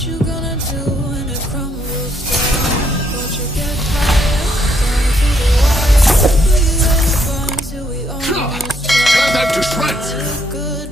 what you gonna do when it crumbles down? Won't you get higher, down to the wire? Will you let till we almost Tear them to shreds!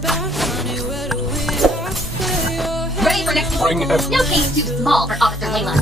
drown? Honey, where do we have where your head? Ready for next Bring No case too small for Officer Layla.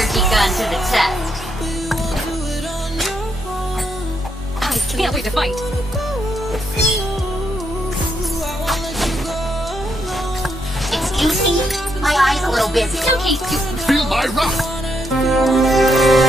Energy gun to the test. But you won't do it on your own. I can't wait to fight. Wanna go with you. I won't let you go alone. Excuse me? My eye's a little busy. No case too Feel my wrath!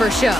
For show.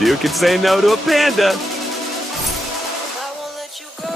You can say no to a panda. I won't let you go.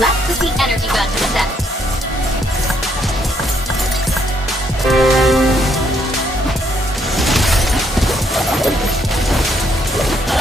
Let's put the energy gun to the test. Blade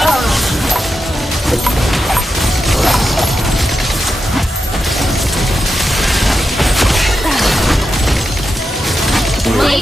oh.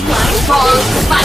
Wanna go, I'll follow. I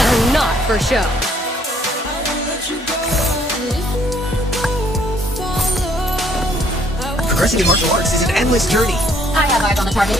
Progressing in martial arts is an endless journey. I have eyes on the target.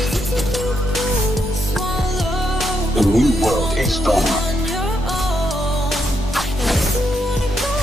The new world is dawning. on your.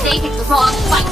They picked the wrong fight.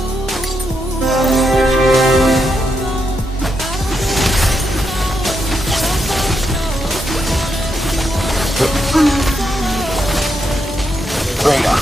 Rhea,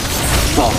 follow.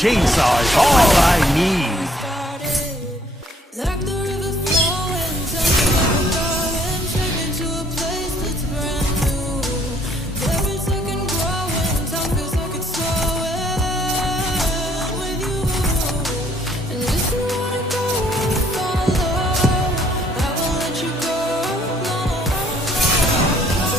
Chainsaw is all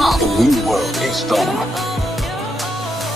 The new world is dawning.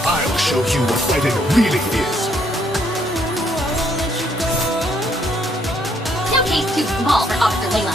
I'll show you what fighting really is. No case too small for Officer Layla.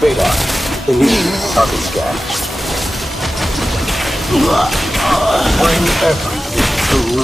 Beta, initiate target scan. Bring everything to The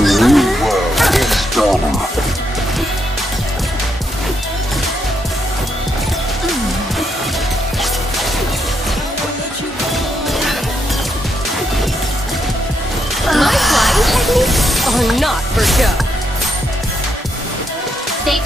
new world is dawning. My flying techniques are not for show.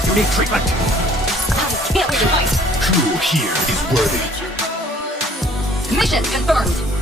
You need treatment. I can't wait to fight. Who here is worthy? Mission confirmed.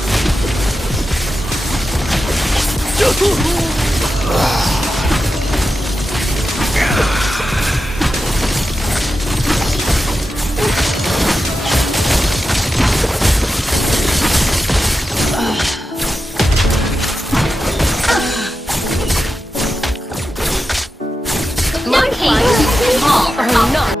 Too small for Are Officer not.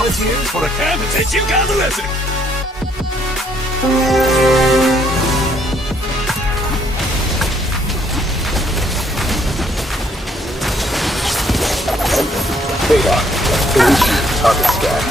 Volunteers for a camp to teach you guys a lesson? Beta, initiate target scan.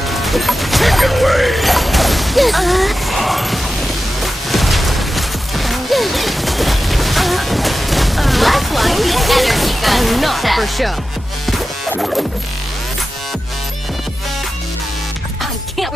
Let's launch the energy gun to the Not for test. show.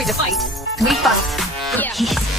To fight. We fight. Yeah.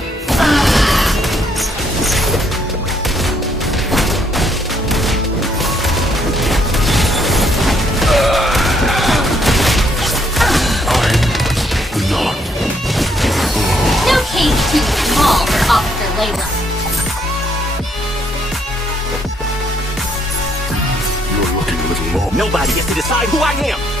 Nobody gets to decide who I am.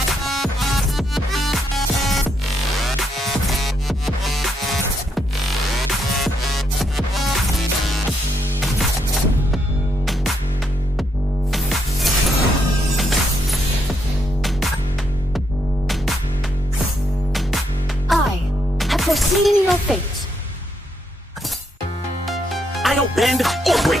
I don't bend or break.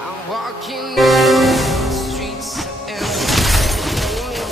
I'm walking the streets and only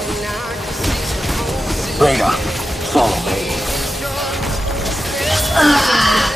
thing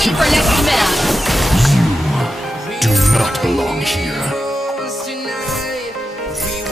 Ready for next match. Do not belong here.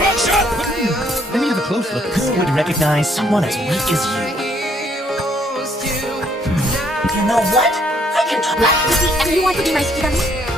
Watch out! Hmm. Let me have a close look. Who would recognize someone as weak as you? Hmm. You know what? I can talk. Let's put the. You want to be my speeder?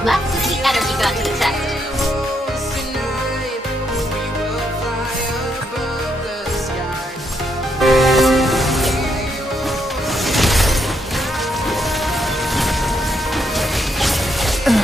Let's put the energy gun to the test. No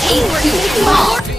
cage too small.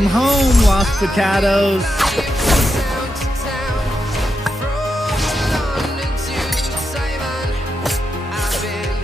I'm home, Los Pecados.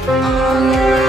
Town to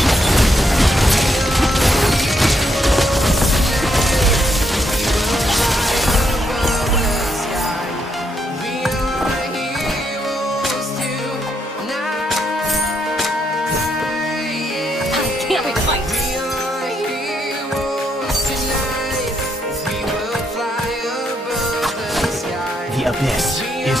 abyss is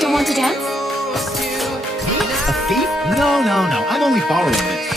Don't want to dance? A thief? No, no, no. I'm only borrowing this.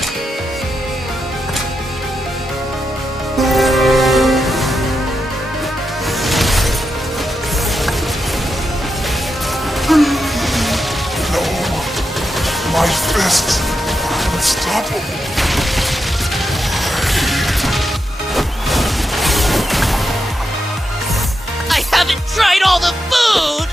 Haven't tried all the food!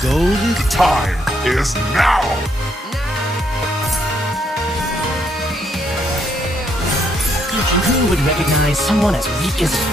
Golden Time is now! Who would recognize someone as weak as you?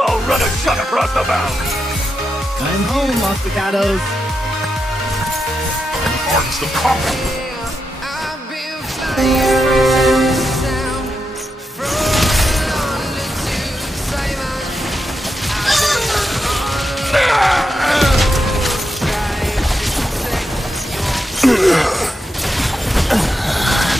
I'll run a shot across the bow. I'm home, Los Pecados. Arts of combat!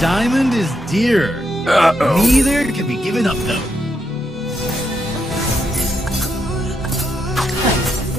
Diamond is dear. Neither can be given up, though.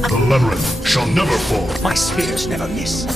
The labyrinth shall never fall. My spears never miss.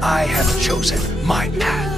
I have chosen my path.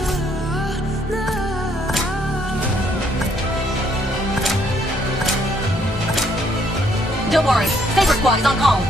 Don't worry, Saber Squad is on call.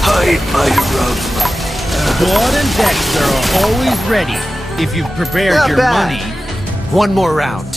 Hide my rub. Claude and Dexter are always ready if you've prepared Not your bad. money. One more round.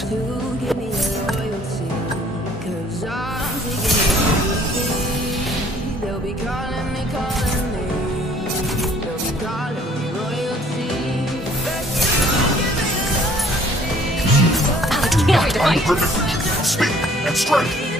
Can't wait to fight. Unpredictable speed and strength.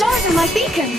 Stars are my beacon.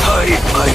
Hide my.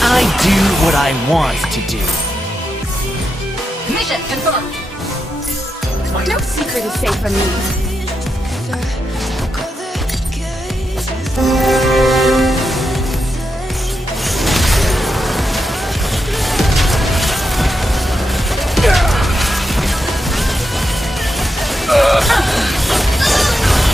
I do what I want to do. Mission confirmed. No secret is safe from me. My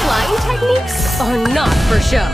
flying techniques are not for show.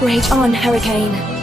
Rage on, Hurricane.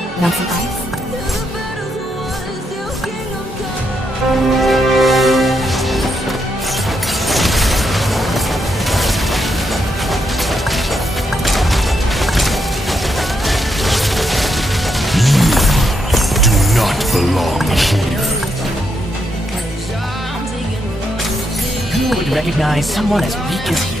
Recognize someone as weak as you?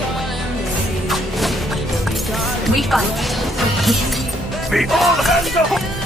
We fight. Be all hands up.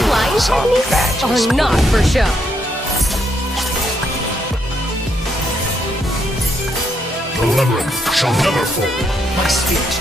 Flying techniques are not for show. The labyrinth shall never fall. My spears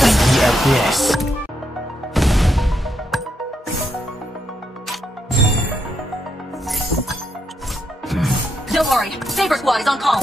never The abyss. Don't worry, Saber Squad is on call.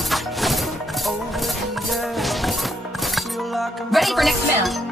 Ready for next command.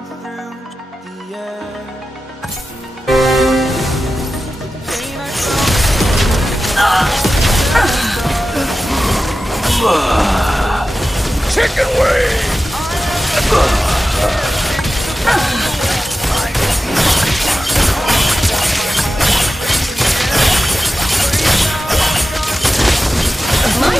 Chicken wing.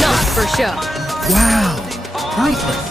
Not for show. Wow. Priceless.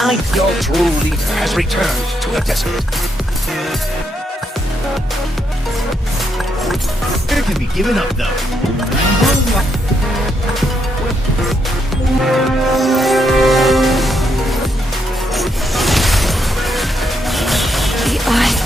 I your true leader has returned to the desert. There can be given up though. The ice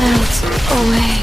melts away.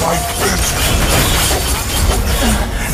My flying techniques shall uh,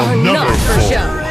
are never not for fall.